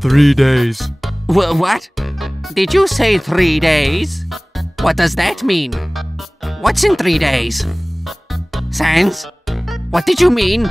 Three days. Wh- what? Did you say three days? What does that mean? What's in three days? Sans? What did you mean?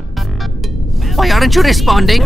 Why aren't you responding?